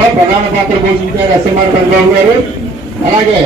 కార్యక్రమంలో ప్రధాన పాత్ర పోషించారు ఎస్ఎంఆర్ చంద్రబాబు గారు. అలాగే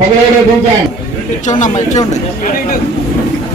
పదిహేడో డివిజన్ ఇచ్చోండి అమ్మా ఇచ్చోండి.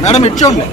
మేడం ఇచ్చోండి.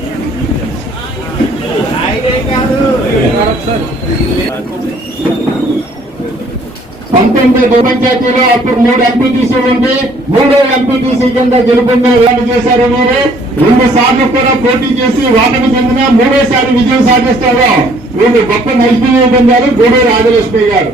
పంతొమ్మిది ఉప పంచాయతీలో అప్పుడు మూడు ఎంపీటీసీ ఉండి మూడో ఎంపీటీసీ కింద గెలుపొందే వాళ్ళు చేశారు మీరు. రెండు సార్లు కూడా పోటీ చేసి వాటమి చెందిన మూడోసారి విజయం సాధిస్తారు. వీళ్ళు గొప్ప నైపుణ్యం పొందారు గూడూరు రాజలక్ష్మి గారు.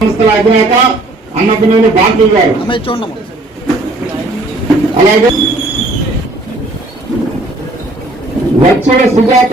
సంస్థల అధినేత అన్నపనేని బాంకీ గారు. అలాగే వచ్చల సుజాత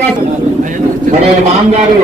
మరి మామ్ గారు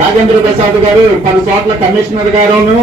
రాజేంద్ర ప్రసాద్ గారు పలు చోట్ల కమిషనర్ గారును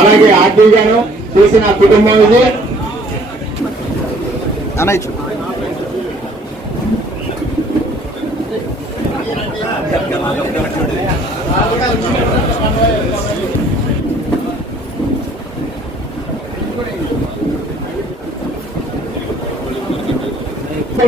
అలాగే ఆర్టీ గారు చూసిన కుటుంబం ఇది.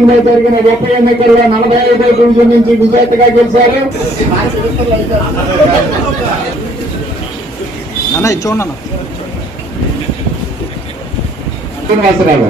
లో జరిగిన ఉప ఎన్నికల్లో నలభై ఐదో డివిజన్ నుంచి విజేతగా గెలిచారు. శ్రీనివాసరావు. గారు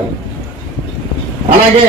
అలాగే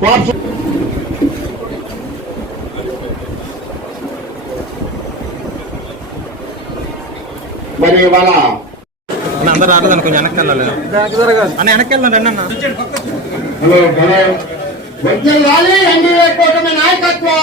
కోర్సు మరి ఇవాళ అన్న అందరు రాలేదన్న కొంచెం వెనక్కి వెళ్ళాలి. అన్న వెనక్కి వెళ్ళండి రండి అన్న. హలో. హలో ఎన్డీఏ కూటమి నాయకత్వం.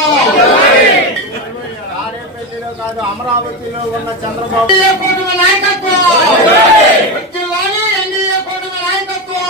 అమరావతిలో ఉన్న చంద్రబాబు కూటమి నాయకత్వం. వజ్రాలి ఎన్డీఏ కూటమి నాయకత్వం.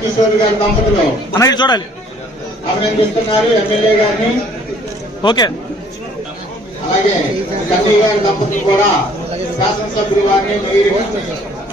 కిషోర్ గారి దంపతులు. చూడాలి. అభినందిస్తున్నారు ఎమ్మెల్యే గారిని. ఓకే. అలాగే గారి దంపతులు కూడా శాసనసభ్యులు వారిని మేయర్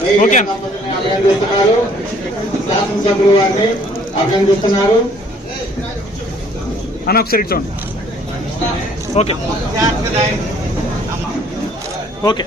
మేయర్ ఓకే. గారి దంపతుల్ని అభినందిస్తున్నారు. శాసనసభ్యులు వారిని అభినందిస్తున్నారు. అన్న ఒకసారి చూడండి. ఓకే. ఓకే.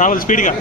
రావాలి స్పీడ్గా.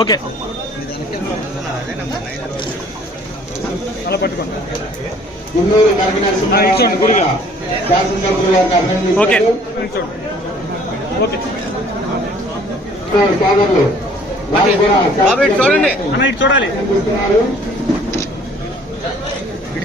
ఓకే. అలా పట్టుకోండి. ఓకే. ఓకే. బాబు ఇటు చూడండి. అన్న ఇటు చూడాలి.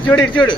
చూడు ఇటు చూడు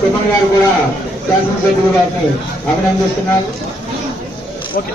సుమన్ గారు కూడా శాసనసభ్యులు అభినందిస్తున్నారు ఓకే.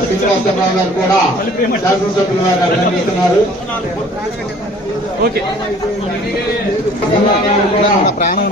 శ్రీనివాసరావు గారు కూడా శాసనసభ్యులు అభినందిస్తున్నారు గారు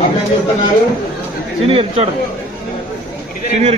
అభినందిస్తున్నారు ఇటు చూడండి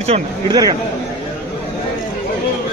చూడండి. ఇటు జరగండి.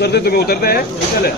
उतरते तुम्हें उतरते हैं चले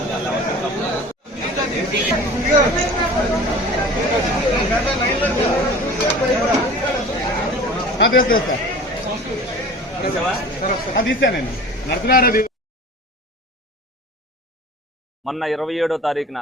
తీస్తానండి నడుతున్నారా మొన్న ఇరవై ఏడో తారీఖున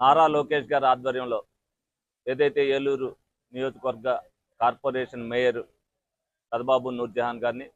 నారా లోకేష్ గారి ఆధ్వర్యంలో ఏదైతే ఏలూరు నియోజకవర్గ కార్పొరేషన్ మేయర్ కదబాబు నూర్జహాన్ గారిని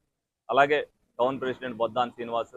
అలాగే టౌన్ ప్రెసిడెంట్ బొద్దాన్ శ్రీనివాస్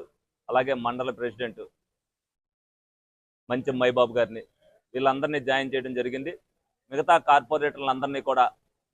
అలాగే మండల ప్రెసిడెంట్ మంచి మైబాబు గారిని వీళ్ళందరినీ జాయిన్ చేయడం జరిగింది. మిగతా కార్పొరేటర్లందరినీ కూడా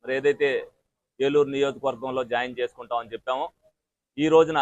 మరి ఏదైతే ఏలూరు నియోజకవర్గంలో జాయిన్ చేసుకుంటామని చెప్పామో ఈ రోజున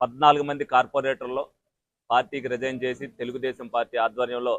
పద్నాలుగు మంది కార్పొరేటర్లో పార్టీకి రిజైన్ చేసి తెలుగుదేశం పార్టీ ఆధ్వర్యంలో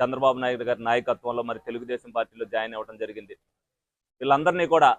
చంద్రబాబు నాయుడు గారి నాయకత్వంలో మరి తెలుగుదేశం పార్టీలో జాయిన్ అవ్వడం జరిగింది. వీళ్ళందరినీ కూడా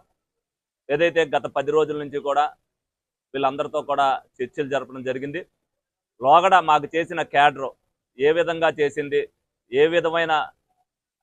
ఏదైతే గత పది రోజుల నుంచి కూడా వీళ్ళందరితో కూడా చర్చలు జరపడం జరిగింది. లోగడ మాకు చేసిన క్యాడర్ ఏ విధంగా చేసింది ఏ విధమైన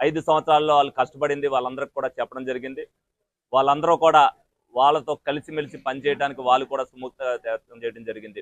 ఐదు సంవత్సరాల్లో వాళ్ళు కష్టపడింది వాళ్ళందరికి కూడా చెప్పడం జరిగింది. వాళ్ళందరూ కూడా వాళ్ళతో కలిసిమెలిసి పనిచేయడానికి వాళ్ళు కూడా సుముఖత వ్యక్తం చేయడం జరిగింది.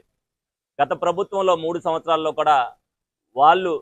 గత ప్రభుత్వంలో మూడు సంవత్సరాల్లో కూడా వాళ్ళు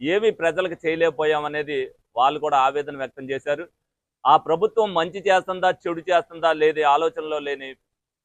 ఏమి ప్రజలకు చేయలేకపోయామనేది వాళ్ళు కూడా ఆవేదన వ్యక్తం చేశారు. ఆ ప్రభుత్వం మంచి చేస్తుందా చెడు చేస్తుందా లేని ఆలోచనలో లేని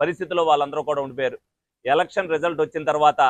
పరిస్థితిలో వాళ్ళందరూ కూడా ఉండిపోయారు. ఎలక్షన్ రిజల్ట్ వచ్చిన తర్వాత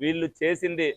వీళ్ళు చేసింది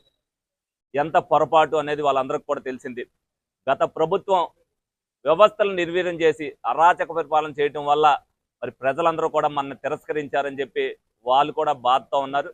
ఎంత పొరపాటు అనేది వాళ్ళందరికీ కూడా తెలిసింది. గత ప్రభుత్వం వ్యవస్థలను నిర్వీర్యం చేసి అరాచక పరిపాలన చేయటం వల్ల మరి ప్రజలందరూ కూడా మన తిరస్కరించారని చెప్పి వాళ్ళు కూడా బాధతో ఉన్నారు.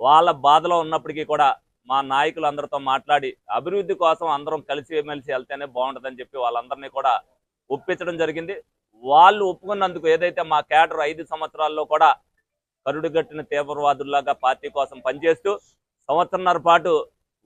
వాళ్ళ బాధలో ఉన్నప్పటికీ కూడా మా నాయకులు అందరితో మాట్లాడి అభివృద్ధి కోసం అందరం కలిసి మెలిసి వెళ్తేనే బాగుంటుందని చెప్పి వాళ్ళందరినీ కూడా ఒప్పించడం జరిగింది. వాళ్ళు ఒప్పుకున్నందుకు ఏదైతే మా కేడర్ ఐదు సంవత్సరాల్లో కూడా కరుడుగట్టిన తీవ్రవాదుల్లాగా పార్టీ కోసం పనిచేస్తూ సంవత్సరంన్నర పాటు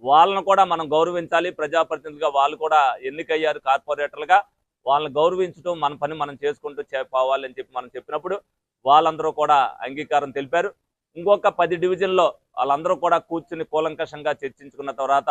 వాళ్ళను కూడా మనం గౌరవించాలి. ప్రజాప్రతినిధులుగా వాళ్ళు కూడా ఎన్నికయ్యారు కార్పొరేటర్లుగా. వాళ్ళని గౌరవించడం మన పని మనం చేసుకుంటూ చేపోవాలని చెప్పి మనం చెప్పినప్పుడు వాళ్ళందరూ కూడా అంగీకారం తెలిపారు. ఇంకొక పది డివిజన్లో వాళ్ళందరూ కూడా కూర్చుని కూలంకషంగా చర్చించుకున్న తర్వాత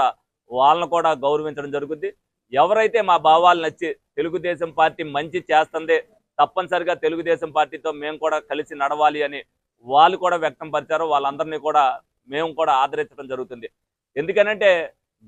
వాళ్ళను కూడా గౌరవించడం జరుగుద్ది. ఎవరైతే మా భావాలు నచ్చి తెలుగుదేశం పార్టీ మంచి చేస్తుంది తప్పనిసరిగా తెలుగుదేశం పార్టీతో మేము కూడా కలిసి నడవాలి అని వాళ్ళు కూడా వ్యక్తం పరిచారు వాళ్ళందరినీ కూడా మేము కూడా ఆదరించడం జరుగుతుంది. ఎందుకనంటే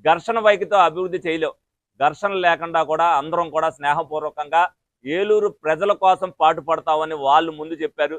ఘర్షణ వైఖరితో అభివృద్ధి చేయలేం. ఘర్షణ లేకుండా కూడా అందరం కూడా స్నేహపూర్వకంగా ఏలూరు ప్రజల కోసం పాటుపడతామని వాళ్ళు ముందు చెప్పారు.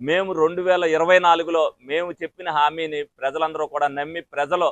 మేము రెండు వేల ఇరవై నాలుగులో మేము చెప్పిన హామీని ప్రజలందరూ కూడా నమ్మి ప్రజలు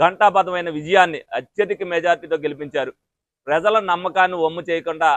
ఘంటాబద్ధమైన విజయాన్ని అత్యధిక మెజార్టీతో గెలిపించారు. ప్రజల నమ్మకాన్ని ఒమ్ము చేయకుండా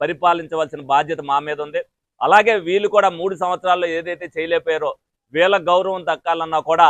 పరిపాలించవలసిన బాధ్యత మా మీద ఉంది. అలాగే వీళ్ళు కూడా మూడు సంవత్సరాల్లో ఏదైతే చేయలేకపోయారో వీళ్ళ గౌరవం దక్కాలన్నా కూడా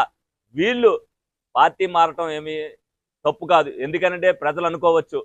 వీళ్ళు పార్టీ మారటం ఏమీ తప్పు కాదు. ఎందుకంటే ప్రజలు అనుకోవచ్చు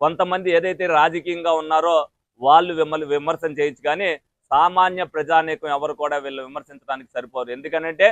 కొంతమంది ఏదైతే రాజకీయంగా ఉన్నారో వాళ్ళు మిమ్మల్ని విమర్శన చేయొచ్చు కానీ సామాన్య ప్రజానీకం ఎవరు కూడా వీళ్ళు విమర్శించడానికి సరిపోరు. ఎందుకనంటే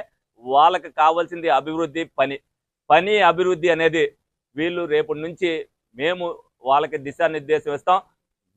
వాళ్ళకి కావాల్సింది అభివృద్ధి పని. పని అభివృద్ధి అనేది వీళ్ళు రేపటి నుంచి మేము వాళ్ళకి దిశానిర్దేశం ఇస్తాం.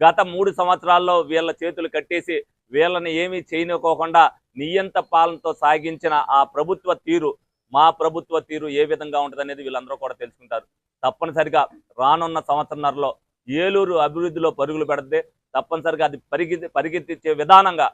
గత మూడు సంవత్సరాల్లో వీళ్ళ చేతులు కట్టేసి వీళ్ళని ఏమీ చేయనుకోకుండా నియంత పాలనతో సాగించిన ఆ ప్రభుత్వ తీరు మా ప్రభుత్వ తీరు ఏ విధంగా ఉంటుంది అనేది వీళ్ళందరూ కూడా తెలుసుకుంటారు. తప్పనిసరిగా రానున్న సంవత్సరంలో ఏలూరు అభివృద్ధిలో పరుగులు పెడితే తప్పనిసరిగా అది పరిగెత్తి పరిగెత్తించే విధానంగా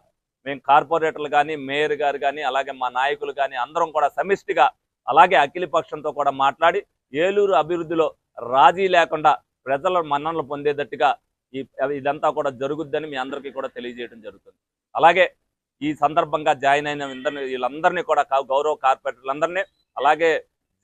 మేము కార్పొరేటర్లు కానీ మేయర్ గారు కానీ అలాగే మా నాయకులు కానీ అందరం కూడా సమిష్టిగా అలాగే అఖిల పక్షంతో కూడా మాట్లాడి ఏలూరు అభివృద్ధిలో రాజీ లేకుండా ప్రజల మన్ననలు పొందేటట్టుగా ఈ ఇదంతా కూడా జరుగుద్దని మీ అందరికీ కూడా తెలియజేయడం జరుగుతుంది. అలాగే ఈ సందర్భంగా జాయిన్ అయిన వీళ్ళందరినీ కూడా గౌరవ కార్పొరేటర్లందరినీ అలాగే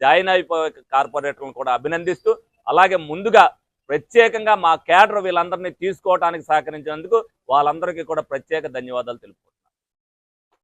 జాయిన్ అయిపోయే కార్పొరేటర్లను కూడా అభినందిస్తూ అలాగే ముందుగా ప్రత్యేకంగా మా కేడర్ వీళ్ళందరినీ తీసుకోవడానికి సహకరించినందుకు వాళ్ళందరికీ కూడా ప్రత్యేక ధన్యవాదాలు తెలుపు